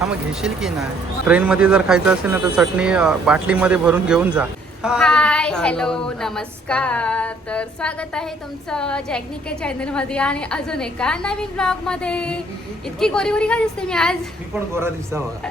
हा मग घेशील की नाही? ट्रेनमध्ये जर खायचं असेल ना तर चटणी अं, बाटलीमध्ये भरून घेऊन जा. हाय हॅलो नमस्कार. तर स्वागत आहे तुमचं जॅग्निके चॅनलमध्ये आणि अजून एका नवीन ब्लॉगमध्ये इतकी गोरी गोरी का दिसते मी आज? मी पण गोरा दिसता बघा.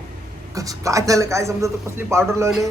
कस काय झालं काय समजत कसली पावडर लावले?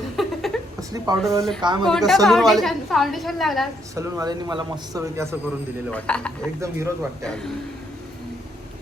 कसली पावडर लावले? काय माहिती का सलून वाले फाउंडेशन लावला. सलून वाल्यांनी मला मस्त पैकी असं करून दिलेलं वाटतं. एकदम हिरोच वाटते आज.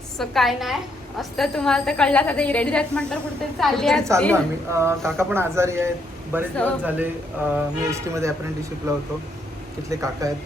सो काय नाही. मस्त तुम्हाला तर कळलं आता रेडी जात म्हटलं कुठेतरी चालली आम्ही. काका पण आजारी आहेत. बरेच दिवस झाले मी एस टी मध्ये अप्रेंटिसशिपला होतो. तिथले काका आहेत.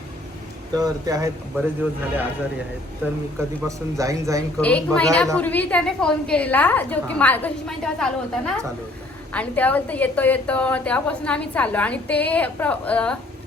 तर ते आहेत. बरेच दिवस झाले आजारी आहेत. तर मी कधीपासून जाईन जाईन एक करून बघायला महिन्यापूर्वी त्याने फोन केला जो की. मार्गशीर्ष महिना तेव्हा चालू होता ना? चालू होतं. आणि तेव्हा बोलतो येतो येतो. तेव्हापासून आम्ही चाललो. आणि ते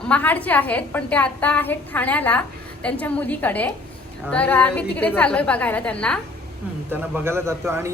महाडचे आहेत पण ते आता आहेत ठाण्याला त्यांच्या मुलीकडे. तर आम्ही तिकडे चाललोय बघायला त्यांना. त्यांना बघायला जातो आणि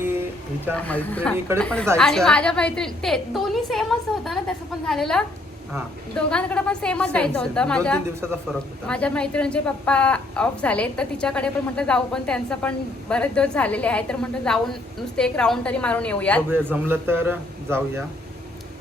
हिच्या मैत्रिणीकडे पण आणि जायचं. माझ्या मैत्रिणी ते दोन्ही सेमच होतं ना तसं पण झालेलं. हा. दोघांकडे पण सेमच जायचं. होतं. दोन माझ्या तीन दिवसाचा फरक होता. माझ्या मैत्रिणीचे पप्पा ऑफ झाले तर तिच्याकडे पण म्हटलं जाऊ पण त्यांचं पण बरेच दिवस झालेले आहे तर म्हटलं जाऊन नुसते एक राऊंड तरी मारून येऊयात. बघूया जमलं तर जाऊया.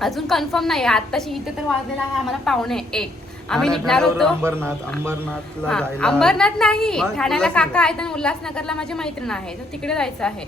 अजून कन्फर्म नाही आताशी इथे तर वाजलेला आहे आम्हाला पाहुणे एक. आम्ही निघणार होतो. अंबरनाथ अंबरनाथला जायला अंबरनाथ नाही. ठाण्याला. काका आहेत आणि उल्हासनगरला माझी मैत्रीण आहे. तर तिकडे जायचं आहे.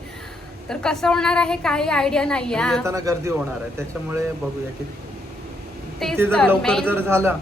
तर कसं होणार आहे काही आयडिया नाही येताना गर्दी होणार आहे. त्याच्यामुळे बघूया की तेच तिथे जर तर, लवकर main- जर झालं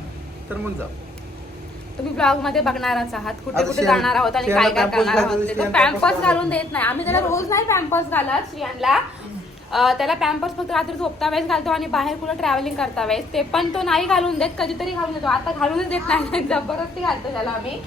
तर मग जाऊ. तुम्ही ब्लॉगमध्ये बघणारच आहात. कुठे कुठे जाणार आहोत आणि काय काय करणार आहोत. पॅम्पर्स घालून देत नाही. आम्ही त्याला रोज नाही पॅम्पर्स घालत श्रियांना. त्याला पॅम्पर्स फक्त रात्री झोपता वेळेस घालतो आणि बाहेर कुठं ट्रॅव्हलिंग करता वेळेस. ते पण तो नाही घालून देत कधीतरी घालून देतो. आता घालूनच देत नाही जबरदस्ती घालतो त्याला आम्ही.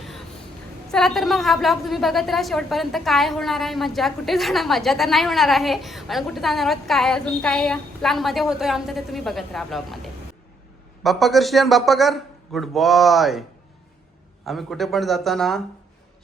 चला तर मग हा ब्लॉग तुम्ही बघत राहा. शेवटपर्यंत काय होणार आहे मजा कुठे जाणार? मजा तर नाही होणार आहे. पण कुठे जाणार आहोत? काय अजून काय प्लॅनमध्ये होतोय आमचं ते तुम्ही बघत राहा ब्लॉगमध्ये. बाप्पा कर श्रियान बाप्पा कर. गुड बॉय आम्ही कुठे पण जाताना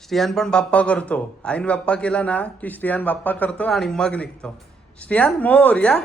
श्रियान पण बाप्पा करतो. आईन बाप्पा केला ना की श्रियान बाप्पा करतो आणि मग निघतो. श्रियान मोर या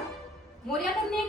मोर्या करणे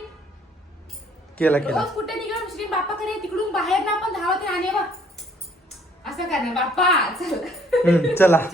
केला केला. रोज कुठे बाप्पा करे तिकडून बाहेर ना आपण धावत राहणे बघ असं करणे बाप्पा चल. हम्म, चला.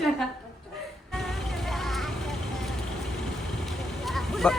बा-?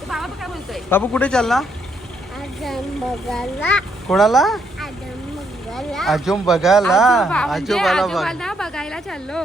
तो बाबा बघ काय बोलतोय बाबू कुठे चालला? आजम बघायला कोणाला? आजम बघायला आजोम बघायला आजोबा, म्हणजे आजोबाला बघ. आजोबाला बघायला चाललो.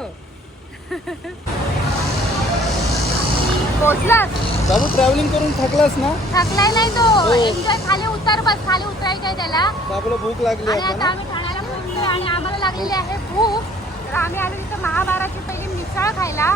पोचलास? बाबू ट्रॅव्हलिंग करून थकलास ना? थकलाय नाही तो. हो. एन्जॉय खाली उतर बस खाली उतरायचं आहे त्याला? बाबूला भूक लागली आणि आता आता ना? आम्ही ठाण्याला पोहोचलोय आणि आम्हाला लागलेली आहे भूक. तर आम्ही आलो तिथं महाभारतची पहिली मिसळ खायला.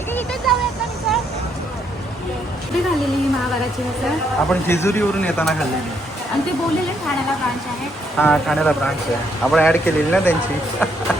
इथे इथेच जाऊयात ना मिसळ. कुठे खाल्लेली ही महाभारतची मिसळ. आपण जेजुरीवरून येताना खाल्लेली. आणि ते बोललेले ठाण्याला ब्रांच आहे. हा ठाण्याला ब्रांच आहे. आपण ऍड केलेली ना त्यांची.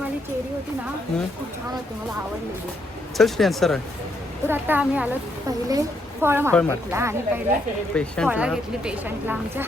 छोटीवाली चेरी होती ना. खूप छान होती मला आवडलेली चल श्रेयन सरळ तर आता आम्ही आलो पहिले फळ फळ मार्केटला आणि पहिले पेशंटला फळं घेतली पेशंटला आमच्या.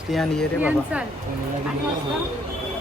श्रेयान ये रे बाबा.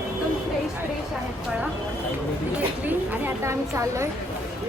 एकदम फ्रेश फ्रेश आहेत फळं. घेतली आणि आता आम्ही चाललोय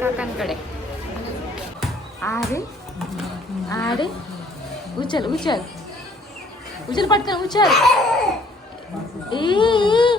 काकांकडे. अरे अरे उचल उचल. उचल पटकन उचल. ए,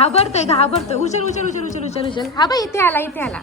घाबरतोय घाबरतोय. उचल उचल उचल उचल उचल उचल. हा बाई इथे आला इथे आला.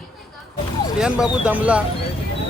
श्रेयन बाबू दमला.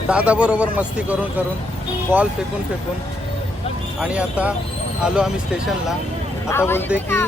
दादा बरोबर मस्ती करून करून बॉल फेकून फेकून. आणि आता आलो आम्ही स्टेशनला. आता बोलते की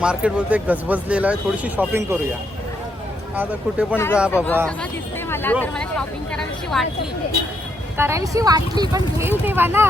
मार्केट बोलते गजबजलेलं आहे थोडीशी शॉपिंग करूया. आता कुठे पण जा बाबा. दिसतंय मला तर मला शॉपिंग करावीशी वाटली. करावीशी वाटली पण घेईल तेव्हा ना.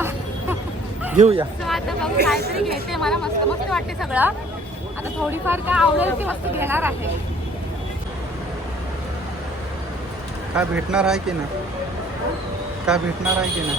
घेऊया. आता बघू काहीतरी घेते मला मस्त मस्त वाटते सगळं. आता थोडीफार काय आवडेल ती वस्तू घेणार आहे. काय भेटणार आहे की नाही? काय भेटणार आहे की नाही?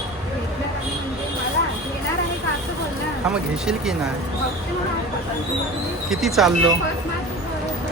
मला घेणार आहे का असं बोलणार हा मग घेशील की नाही? बघते किती चाललो? First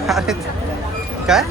अरे काय?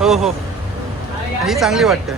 हो हो. ही चांगली वाटते.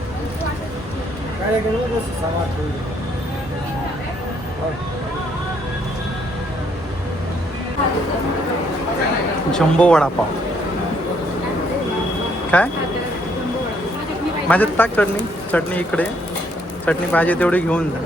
जम्बो वडापाव. काय? माझ्यात टाक चटणी चटणी इकडे. चटणी पाहिजे तेवढी घेऊन जा.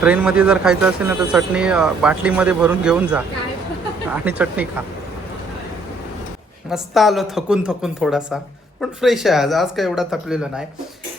ट्रेनमध्ये जर खायचं असेल ना तर चटणी बाटलीमध्ये भरून घेऊन जा. आणि चटणी खा. मस्त आलो थकून थकून थोडासा. पण फ्रेश आहे आज. आज काय एवढा थकलेलो नाही.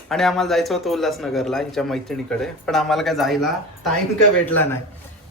आणि आम्हाला जायचं होतं उल्हासनगरला हिच्या मैत्रिणीकडे. पण आम्हाला काय जायला टाइम काय भेटला नाही.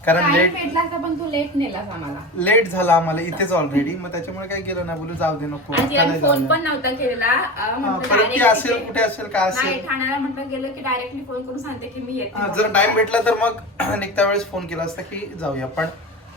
कारण लेट भेटला असता पण तू लेट नेलास आम्हाला. लेट झाला आम्हाला इथेच ऑलरेडी मग त्याच्यामुळे काय केलं नाही बोलू जाऊ दे नको आणि तिला आता नाही फोन जाऊ पण नव्हता केलेला. अं, हा, म्हटलं परत ती direct असेल कुठे असेल काय नाही असेल. ठाण्याला म्हटलं गेलं की डायरेक्टली फोन करून सांगते की मी येते हा, जर टाइम भेटला तर मग निघत्या वेळेस फोन केला असता की जाऊया पण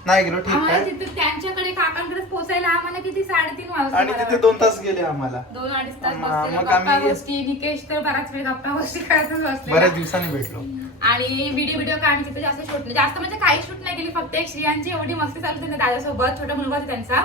नाही गेलो ठीक आम्हाला आहे. तिथे त्यांच्याकडे काकांकडे पोहोचायला आम्हाला किती साडेतीन वाजता आणि तिथे दोन तास गेले आम्हाला. दोन अडीच तास मग- बसलेलो. मग गप्पा आम्ही- गोष्टी निकेश तर बराच वेळ गप्पा गोष्टी करतच बसलेला. बऱ्याच दिवसांनी भेटलो. आणि व्हिडिओ व्हिडिओ काय तिथे जास्त शूट नाही जास्त म्हणजे काही शूट नाही केली फक्त एक श्रियांची एवढी मस्ती चालू होती ना दादासोबत छोटा मुलगा होता त्यांचा.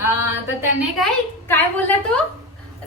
अं, तर त्याने काय काय बोलला तो?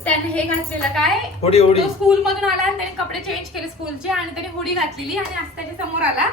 त्याने हे घातलेलं काय? होडी होडी. तो स्कूल मधून आला आणि त्याने कपडे चेंज केले स्कूलचे आणि त्याने हुडी घातलेली आणि असं त्याच्यासमोर आला.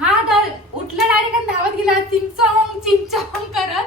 हा तर उठला डायरेक्ट आणि धावत गेला. चिंचॉंग चिंचॉंग करत.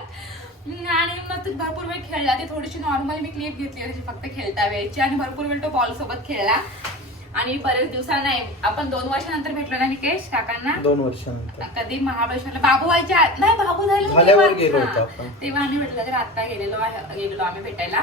आणि मग तो भरपूर वेळ खेळला. ते थोडीशी नॉर्मल मी क्लिप घेतली त्याची फक्त खेळता वेळची. आणि भरपूर वेळ तो बॉल सोबत खेळला. आणि बरेच दिवसांना नाही आपण दोन वर्षानंतर भेटलो ना निकेश काकांना? दोन वर्षानंतर. कधी महाबळेश्वरला. बाबू व्हायच्या नाही बाबू झालं तेव्हा-. तेव्हा आम्ही भेटलो तर आता गेलेलो आहे- गेलेलो आम्ही भेटायला.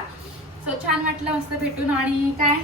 सो छान वाटलं मस्त भेटून. आणि काय?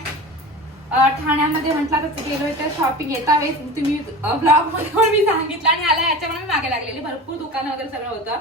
ठाण्यामध्ये म्हटलं तर गेलोय तर शॉपिंग येता वेळेस. तुम्ही ब्लॉगमध्ये पण मी सांगितलं आणि आला याच्यामुळे मी मागे लागलेली. भरपूर दुकानं वगैरे सगळं होतं.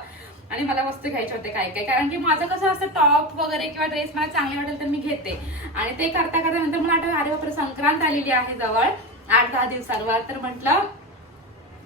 आणि मला वस्तू घ्यायचे होते काय काय. कारण की माझं कसं असतं टॉप वगैरे किंवा ड्रेस मला चांगले वाटेल तर मी घेते. आणि ते करता करता नंतर मला आठवलं अरे बापरे संक्रांत आलेली आहे जवळ. आठ दहा दिवसांवर. तर म्हटलं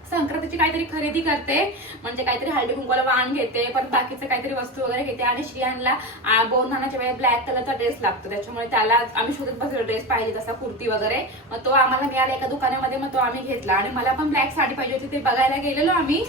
संक्रांतीची काहीतरी खरेदी करते. म्हणजे काहीतरी हळदी कुंकवाला वाण घेते पण बाकीचं काहीतरी वस्तू वगैरे घेते. आणि श्रियांना बोन घालण्याच्या वेळेस ब्लॅक कलरचा ड्रेस लागतो. त्याच्यामुळे त्याला आम्ही शोधत बसलो ड्रेस पाहिजे तसा कुर्ती वगैरे. मग तो आम्हाला मिळाला एका दुकानामध्ये मग तो आम्ही घेतला. आणि मला पण ब्लॅक साडी पाहिजे होती ते बघायला गेलेलो आम्ही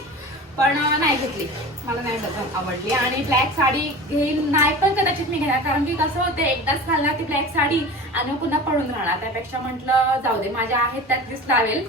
पण नाही घेतली. मला नाही आवडली. आणि ब्लॅक साडी घेईन नाही पण कदाचित मी घेणार. कारण की कसं होतं एकदाच घालणार ती ब्लॅक साडी आणि पुन्हा पडून राहणार. त्यापेक्षा म्हटलं जाऊ दे. माझ्या आहेत त्यात दिस लावेल.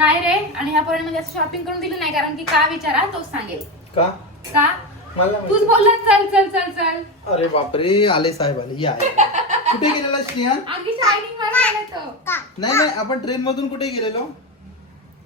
काय रे? आणि ह्या पोरांनी जास्त शॉपिंग करून दिली नाही कारण की का विचारा तोच सांगेल. का? का? मला तूच. बोलला चल चल चल चल. अरे बापरे आले साहेब आले या या. कुठे गेलेला श्रियान अगदी शायनिंग मारायला तो का नाही नाही आपण ट्रेन मधून कुठे गेलेलो?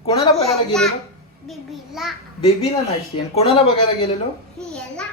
कोणाला बघायला गेलेलो? बिबीला. बेबीला नाही श्रियान कोणाला बघायला गेलेलो? हिला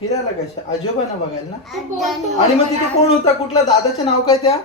हिराला कशा आजोबांना बघायला ना? तू तू. आणि मग तिथे कोण होता? कुठला दादाचे नाव काय त्या?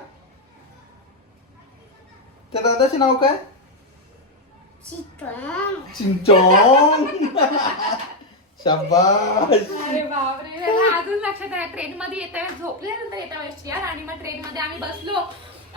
त्या दादाचे नाव काय? चिंचोंग शाबाश अरे बापरे मला अजून लक्षात आहे. ट्रेन मध्ये येत्या वेळेस झोपले नंतर येत्या वेळेस यार. आणि मग ट्रेन मध्ये आम्ही बसलो.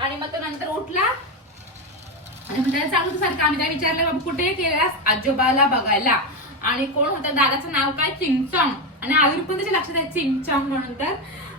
आणि मग तो नंतर उठला. आणि मग त्याला सांगतो सारखं आम्ही त्याला विचारलं बाबा कुठे केलास आजोबाला बघायला? आणि कोण होतं? दादाचं नाव काय? चिंचॉंग आणि अजून पण त्याच्या लक्षात आहे चिंचॉंग म्हणून तर.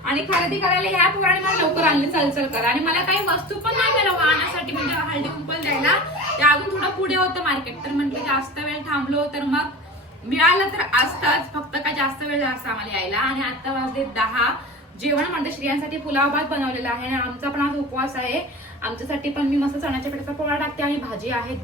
आणि खरेदी करायला ह्या पोराने मला लवकर आणले चल चल कर आणि मला काही वस्तू पण नाही मिळालं वाहनासाठी. म्हणजे हळदी कुंपल द्यायला. ते अजून थोडं पुढे होतं मार्केट तर म्हटलं जास्त वेळ थांबलो तर मग मिळालं तर असतंच फक्त काय जास्त वेळ जास्त आम्हाला यायला. आणि आता वाजले दहा. जेवण म्हणते स्त्रियांसाठी पुलाव भात बनवलेला आहे. आणि आमचा पण आज उपवास आहे. आमच्यासाठी पण मी मस्त चण्याच्या पिठाचा पोळा टाकते आणि भाजी आहे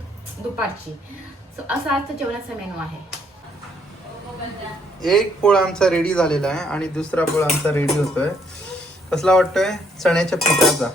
दुपारची. सो असं आजचं जेवणाचा मेनू आहे. एक पोळा आमचा रेडी झालेला आहे आणि दुसरा पोळा आमचा रेडी होतोय. कसला वाटतोय? चण्याच्या पिठाचा.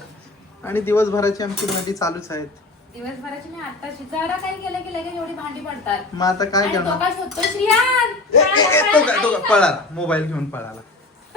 आणि दिवसभराची आमची नदी चालूच आहेत. दिवसभराची मी आत्ताची. जरा काही केलं की लगेच एवढी भांडी पडतात. मग आता काय आणि तो करणार? काय शोधतो श्रियान ए, ए, ए, तो काय तो काय? पळाला मोबाईल घेऊन पळाला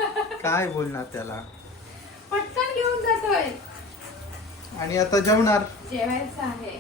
काय बोलणार त्याला? पटकन घेऊन जातोय. आणि आता जेवणार? जेवायचं आहे.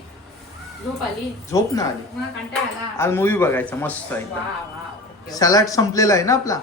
झोप आली? झोप ना आली. मग कंटाळा आला. आज मूवी बघायचा मस्त वा एकदम. वा ओके. सॅलड संपलेला आहे ना आपला.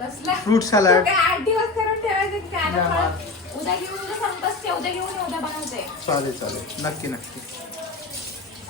तो काय आठ दिवस करून ठेवायचं? काय ना या. फळ? उद्या घेऊन उद्या सांगतोस ते उद्या घेऊन ये, उद्या बनवते. चालेल चालेल. नक्की नक्की.